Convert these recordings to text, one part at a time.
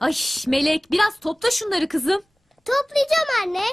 Ay Melek biraz topla şunları kızım. Toplayacağım anne.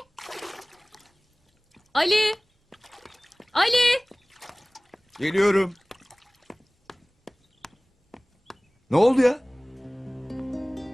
Ali. Ali. Geliyorum. Ne oldu ya?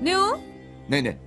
Ne o? Ne ne?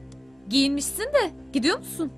Giyinmişsin de gidiyor musun?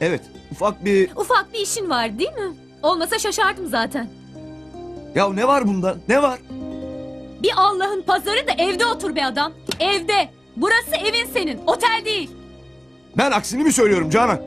Evet ufak bir... Ufak bir işin var değil mi? Olmasa şaşardım zaten. Ya ne var bunda? Ne var? Bir Allah'ın pazarı da evde otur be adam. Evde. Burası evin senin. Otel değil. Ben aksini mi söylüyorum Canan?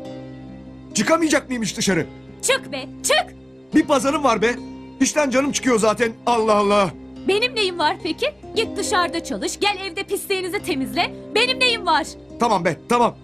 Çıkamayacak mıymış dışarı? Çık be çık. Bir pazarım var be. İşten canım çıkıyor zaten. Allah Allah. Benim neyim var peki? Git dışarıda çalış. Gel evde pisliğinizi temizle. Benim neyim var? Tamam be tamam.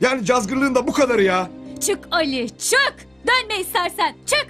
Yani cazgırlığın da bu kadarı ya. Çık Ali çık. Dönme istersen çık.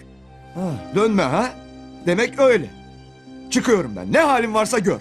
Ha, dönme ha? Demek öyle. Çıkıyorum ben. Ne halim varsa gör.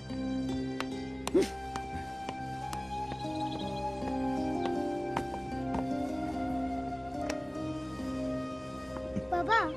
Baba.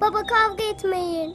Baba kavga etmeyin.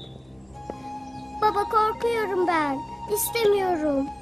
Baba korkuyorum ben. İstemiyorum.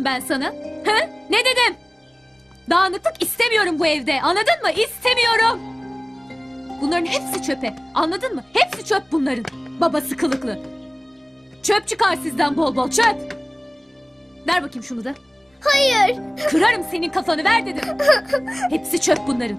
Dedim ben sana? Ha? Ne dedim? Dağınıklık istemiyorum bu evde. Anladın mı? İstemiyorum. Bunların hepsi çöpe. Anladın mı? Hepsi çöp bunların. Babası kılıklı. Çöp çıkar sizden bol bol çöp. Ver bakayım şunu da. Hayır. Kırarım senin kafanı ver dedim. Hepsi çöp bunların.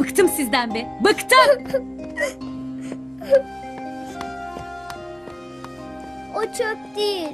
Bıktım sizden be. Bıktım. O çöp değil.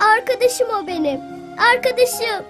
Arkadaşım o benim. Arkadaşım.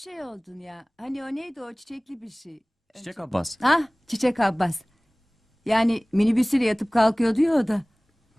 Şey oldun ya. Hani o neydi o çiçekli bir şey. Çiçek Abbas. Ah Çiçek Abbas. Yani minibüsüyle yatıp kalkıyordu ya o da.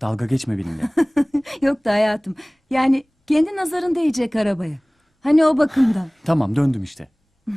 Dalga geçme benimle. Yok da hayatım. Yani kendi nazarın değecek arabaya. Hani o bakımdan. tamam döndüm işte.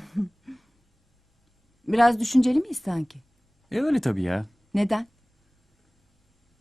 Biraz düşünceli miyiz sanki? E öyle tabii ya. Neden?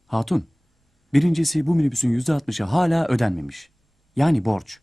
Hatun. Birincisi bu minibüsün yüzde altmışı hala ödenmemiş. Yani borç.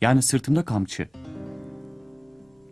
Yani sırtımda kamçı.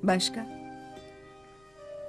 Başka?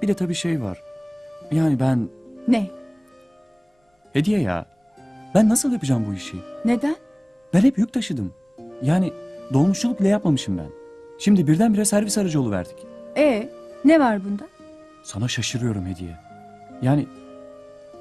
Bir de tabii şey var. Yani ben Ne? hediye ya. Ben nasıl yapacağım bu işi? Neden? Ben hep yük taşıdım. Yani dolmuşçuluk bile yapmamışım ben. Şimdi birdenbire servis aracı verdik. E ne var bunda? Sana şaşırıyorum hediye. Yani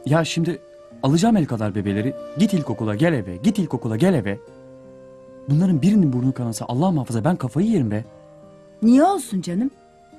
ya şimdi Alacağım el kadar bebeleri. Git ilkokula gel eve. Git ilkokula gel eve. Bunların birinin burnu kanasa Allah muhafaza ben kafayı yerim be. Niye olsun canım?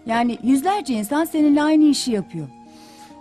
Yani yüzlerce insan seninle aynı işi yapıyor.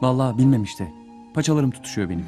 Vallahi bilmem işte. Paçalarım tutuşuyor benim.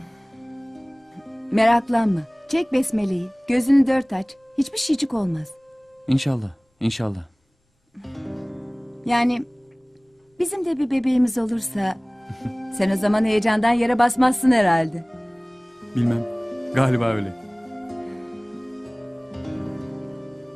Meraklanma. Çek besmeleyi. Gözünü dört aç. Hiçbir şeycik olmaz. İnşallah. İnşallah. Yani bizim de bir bebeğimiz olursa sen o zaman heyecandan yere basmazsın herhalde. Bilmem. Galiba öyle.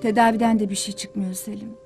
Tedaviden de bir şey çıkmıyor Selim.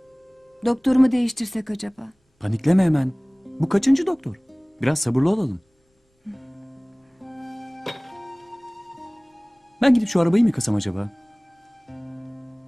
Doktorumu değiştirsek acaba? Panikleme hemen. Bu kaçıncı doktor? Biraz sabırlı olalım. Ben gidip şu arabayı mı yıkasam acaba?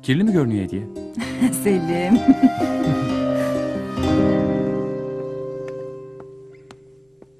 Kirli mi görünüyor hediye? Selim.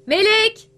Melek!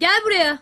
Gel buraya.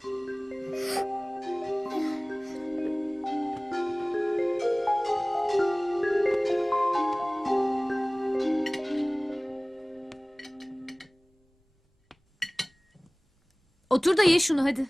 Otur da ye şunu hadi.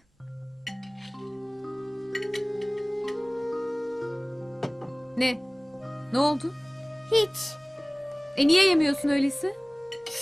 Ne? Ne oldu? Hiç. E niye yemiyorsun öyleyse?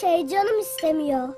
Şey canım istemiyor.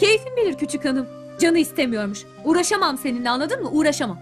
Keyfin bilir küçük hanım. Canı istemiyormuş. Uğraşamam seninle anladın mı? Uğraşamam.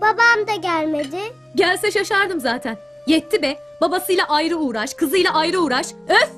Babam da gelmedi. Gelse şaşardım zaten. Yetti be. Babasıyla ayrı uğraş, kızıyla ayrı uğraş. Öf!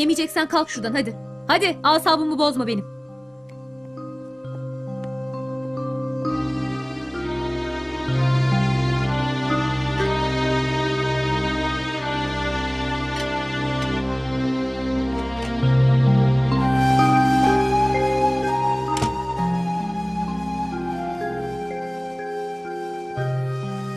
Yemeyeceksen kalk şuradan hadi. Hadi asabımı bozma benim.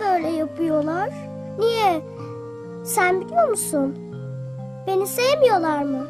Niye böyle yapıyorlar? Niye? Sen biliyor musun? Beni sevmiyorlar mı?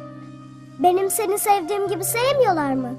Benim seni sevdiğim gibi sevmiyorlar mı?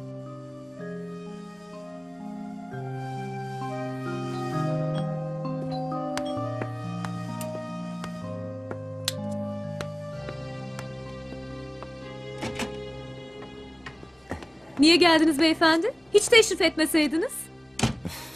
Niye geldiniz beyefendi? Hiç teşrif etmeseydiniz.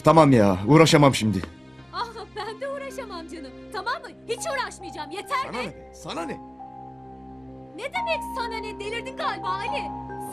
Tamam ya uğraşamam şimdi. Canım. Tamam mı? Hiç uğraşmayacağım. Yeter Sana be. ne? Sana ne? Ne demek sana ne? Delirdin galiba Ali.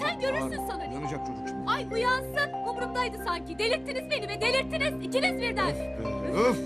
Sen görürsün sana ne. Yanacak çocuk şimdi. Ay uyansın. Umurumdaydı sanki. Delirttiniz beni be. Delirttiniz. İkiniz birden. Öf.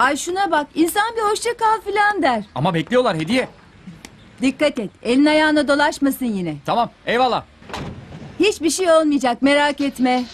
Ay şuna bak. insan bir hoşça kal filan der. Ama bekliyorlar hediye. Dikkat et. Elin ayağına dolaşmasın yine. Tamam eyvallah. Hiçbir şey olmayacak merak etme.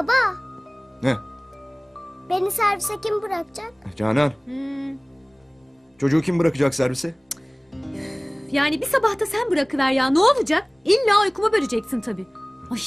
Baba, Ne? beni servise kim bırakacak? Canan Hmm. çocuğu kim bırakacak servise? Yani bir sabahta sen bırakıver ya. Ne olacak? İlla uykumu böleceksin tabii. Ay.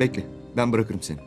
Bekle ben bırakırım seni.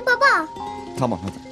Hadi baba. Tamam hadi.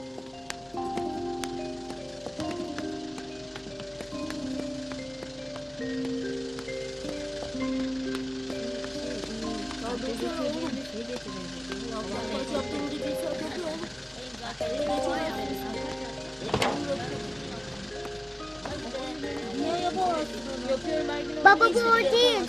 Baba bu o değil.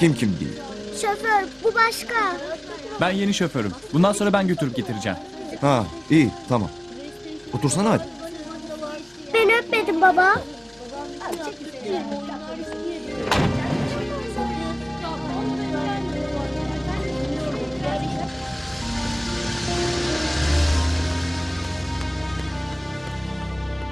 Kim kim değil? Şoför bu başka. Ben yeni şoförüm. Bundan sonra ben götürüp getireceğim. Ha iyi tamam. Otursana hadi.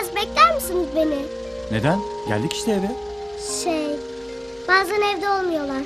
Biraz bekler misiniz beni? Neden? Geldik işte eve. Şey bazen evde olmuyorlar.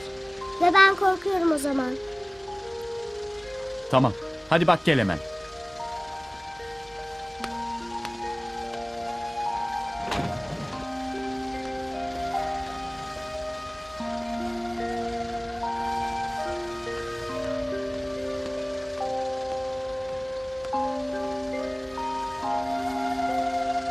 Ve ben korkuyorum o zaman. Tamam. Hadi bak gel hemen.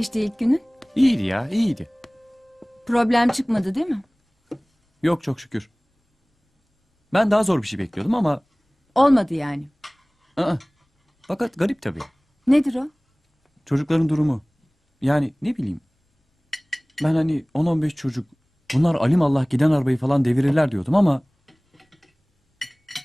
Geçti ilk günün? İyiydi ya, iyiydi. Problem çıkmadı değil mi? Yok çok şükür. Ben daha zor bir şey bekliyordum ama... Olmadı yani. ı-ı. Fakat garip tabii. Nedir o? Çocukların durumu. Yani ne bileyim. Ben hani 10-15 çocuk bunlar alim Allah giden arabayı falan devirirler diyordum ama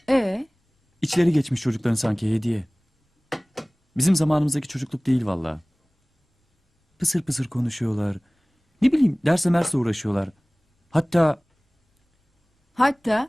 Ee içleri geçmiş çocukların sanki hediye. Bizim zamanımızdaki çocukluk değil vallahi. Pısır pısır konuşuyorlar. Ne bileyim derse mersle uğraşıyorlar. Hatta hatta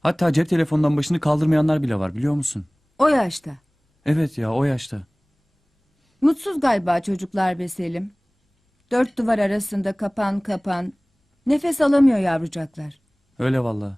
hatta cep telefonundan başını kaldırmayanlar bile var biliyor musun? o yaşta. Evet ya o yaşta. Mutsuz galiba çocuklar be Selim. Dört duvar arasında kapan kapan. Nefes alamıyor yavrucaklar. Öyle vallahi.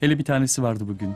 Hele bir tanesi vardı bugün.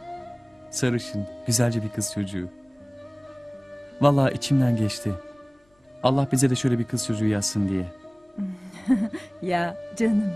Sarışın, güzelce bir kız çocuğu. Vallahi içimden geçti. Allah bize de şöyle bir kız çocuğu yazsın diye. Ya canım.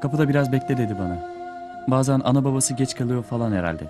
Kapıda biraz bekle dedi bana. Bazen ana babası geç kalıyor falan herhalde.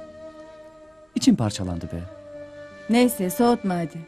İçim parçalandı be. Neyse soğutma hadi.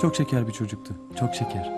Çok şeker bir çocuktu. Çok şeker.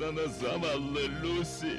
Yaptım sana zavallı Lucy?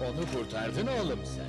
Onu kurtardın oğlum sen.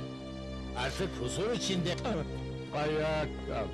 Artık huzur içinde... Ayağa kalk.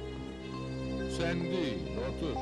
Sen değil, otur.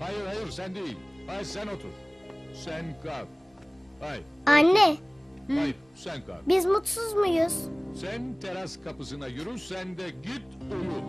Hayır hayır sen değil. Hayır sen otur. Sen kalk. Hayır, Anne hayır sen kalk. biz mutsuz muyuz? Sen teras kapısına yürü, sen de git uyu.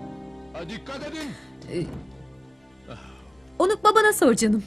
Ha dikkat edin. Onu babana sor canım.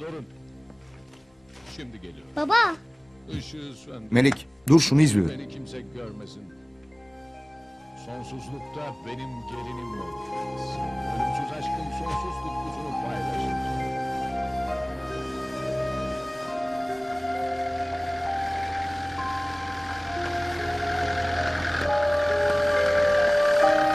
Durun. Şimdi geliyor. Baba Işığı söndür. Melik dur şunu izliyorum. Beni kimse görmesin. Sonsuzlukta benim gelinim olacaksın. Ölümsüz aşkın sonsuz tutkusunu paylaşacağız.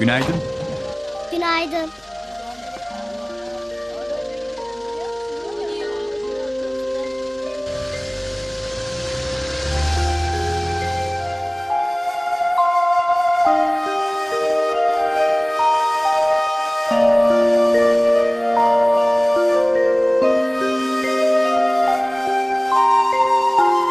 Günaydın. Günaydın. Bekliyorum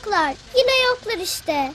Yoklar. Yine yoklar işte.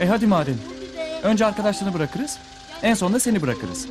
E hadi madem. Önce arkadaşlarını bırakırız. En son da seni bırakırız.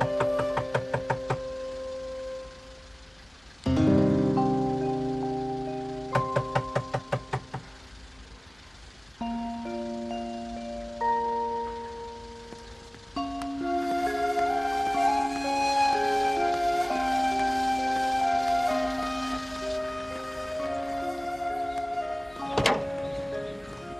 うん。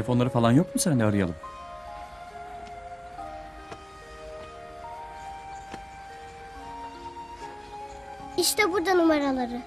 Telefonları falan yok mu sende arayalım? İşte burada numaraları.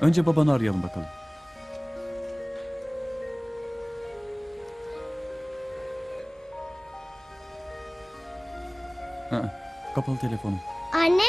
Önce babanı arayalım bakalım. Aa, kapalı telefonu. Anne,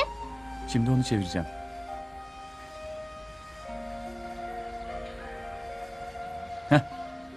Şimdi onu çevireceğim.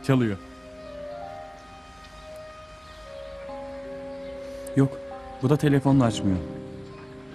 Çalıyor. Yok, bu da telefonla açmıyor.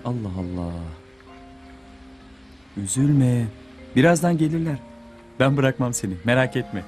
Allah Allah. Üzülme. Birazdan gelirler. Ben bırakmam seni, merak etme.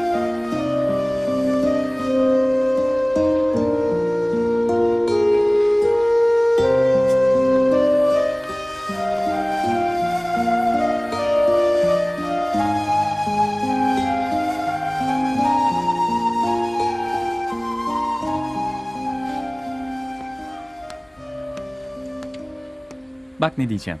Bak ne diyeceğim.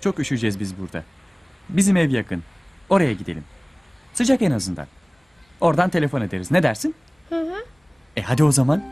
Çok üşüyeceğiz biz burada. Bizim ev yakın. Oraya gidelim. Sıcak en azından. Oradan telefon ederiz. Ne dersin? Hı hı. E hadi o zaman.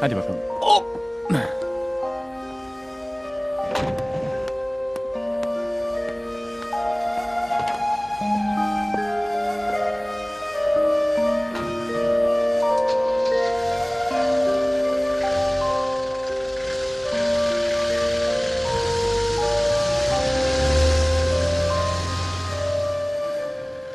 hadi bakalım.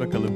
Gel bakalım.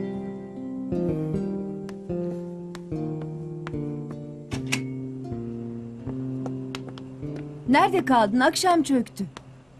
Nerede kaldın? Akşam çöktü.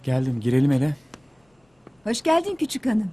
Geldim girelim hele. Hoş geldin küçük hanım.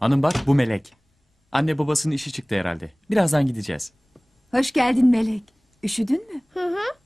Hanım bak bu melek. Anne babasının işi çıktı herhalde. Birazdan gideceğiz. Hoş geldin Melek. Üşüdün mü? Hı hı.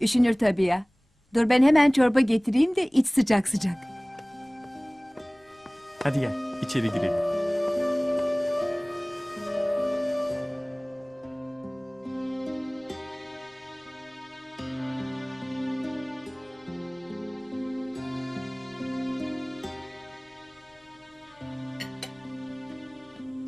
Üşünür tabii ya. Dur ben hemen çorba getireyim de iç sıcak sıcak. Hadi gel içeri girelim.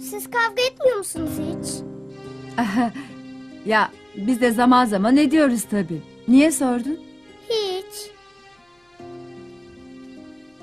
Siz kavga etmiyor musunuz hiç? Ya biz de zaman zaman ediyoruz tabii. Niye sordun? Hiç.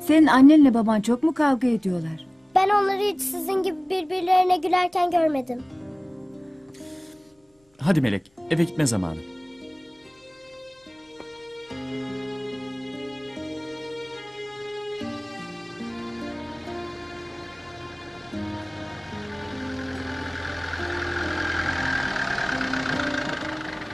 Senin annenle baban çok mu kavga ediyorlar? Ben onları hiç sizin gibi birbirlerine gülerken görmedim. Hadi Melek eve gitme zamanı.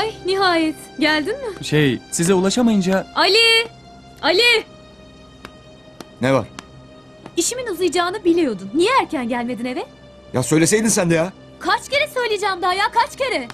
Ay nihayet. Geldin mi? Şey size ulaşamayınca Ali! Ali! Ne var? İşimin uzayacağını biliyordun. Niye erken gelmedin eve? Ya söyleseydin sen de ya. Kaç kere söyleyeceğim daha ya kaç kere?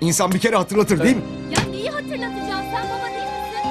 İnsan bir kere hatırlatır değil mi? Ya neyi hatırlatacağım sen baba değil misin?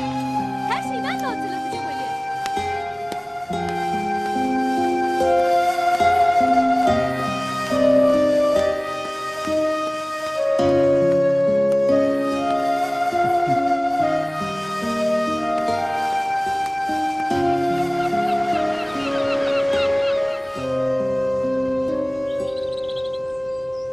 Her şeyi ben de hatırlatacağım Ali.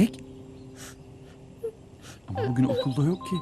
Melek? Ama bugün okulda yok ki.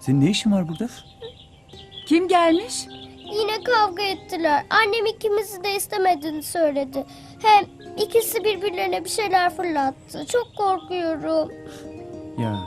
Senin ne işin var burada? Kim gelmiş? Yine kavga ettiler. Annem ikimizi de istemediğini söyledi. Hem ikisi birbirlerine bir şeyler fırlattı. Çok korkuyorum. Ya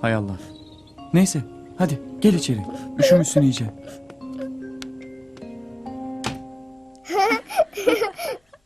hay Allah. Neyse hadi gel içeri. Üşümüşsün iyice.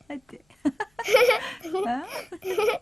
Hadi.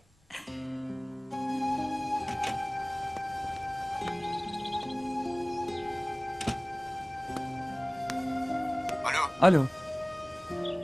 Alo.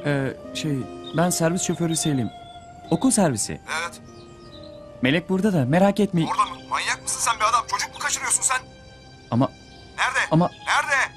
Ee, şey ben servis şoförü Selim. Okul servisi. Evet. Melek burada da merak etmeyin. Orada mı? Manyak mısın sen bir adam? Çocuk mu kaçırıyorsun sen? Ama Nerede? ama Nerede?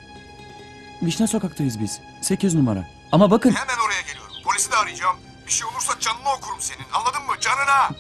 Vişne sokaktayız biz. 8 numara. Ama bakın Hemen oraya geliyorum. Polisi de arayacağım. Bir şey olursa canını okurum senin. Anladın mı? Canına.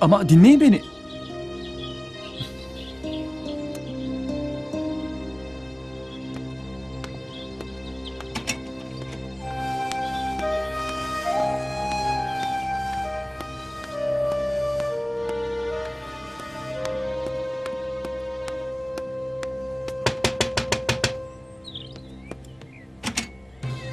ama dinleyin beni.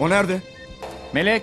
O nerede? Melek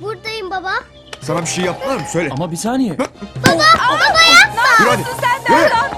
Buradayım baba. Sana bir şey yaptılar mı? Söyle. ama bir saniye. Yürü hadi. Yürü. Deli misin?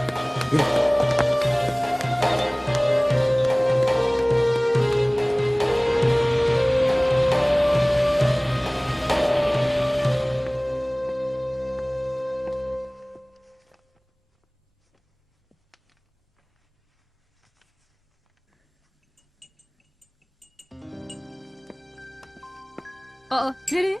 Aa nereye?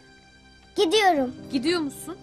Gidiyorum. Gidiyor musun?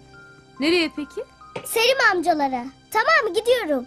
Nereye peki? Selim amcalara. Tamam mı? Gidiyorum.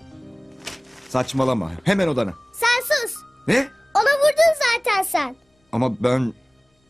Saçmalama. Hemen odana. Sen sus. Ne? Ona vurdun zaten sen. Ama ben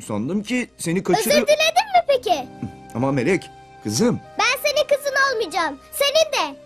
sandım ki seni Özür kaçırıyor. diledin mi peki? Ama Melek, kızım. Ben senin kızın olmayacağım. Senin de.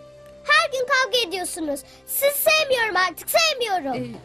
Her gün kavga ediyorsunuz. Sizi sevmiyorum artık sevmiyorum. Ee,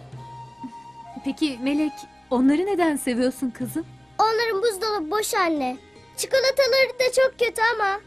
peki Melek onları neden seviyorsun kızım? Onların buzdolabı boş anne. Çikolataları da çok kötü ama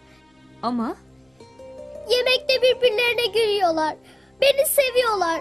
Ama yemekte birbirlerine gülüyorlar. Beni seviyorlar.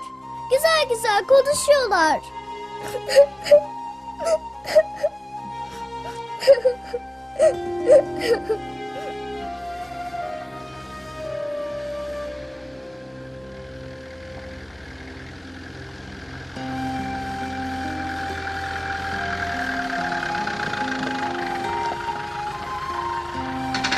Güzel güzel konuşuyorlar.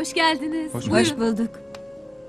hoş geldiniz. Hoş Buyurun. Hoş bulduk.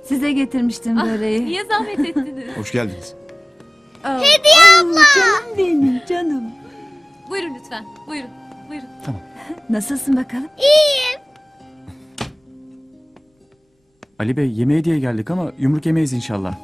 Size getirmiştim Ah, böreği. niye zahmet ettiniz? Hoş geldiniz. Hediye abla. Canım benim canım. buyurun lütfen. Buyurun. Buyurun. Nasılsın bakalım? Ali Bey yemeğe diye geldik ama yumruk yemeyiz inşallah.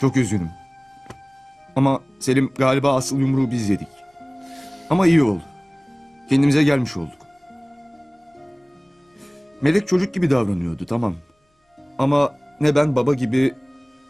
Çok üzgünüm. Ama Selim galiba asıl yumruğu biz yedik. Ama iyi oldu. Kendimize gelmiş olduk. Melek çocuk gibi davranıyordu tamam. Ama ne ben baba gibi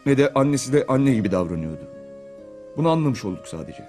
ne de annesi de anne gibi davranıyordu. Bunu anlamış olduk sadece.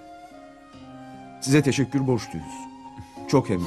Size teşekkür borçluyuz. Çok hem.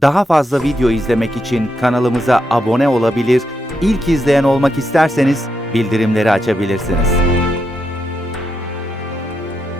Daha fazla video izlemek için kanalımıza abone olabilir, ilk izleyen olmak isterseniz bildirimleri açabilirsiniz.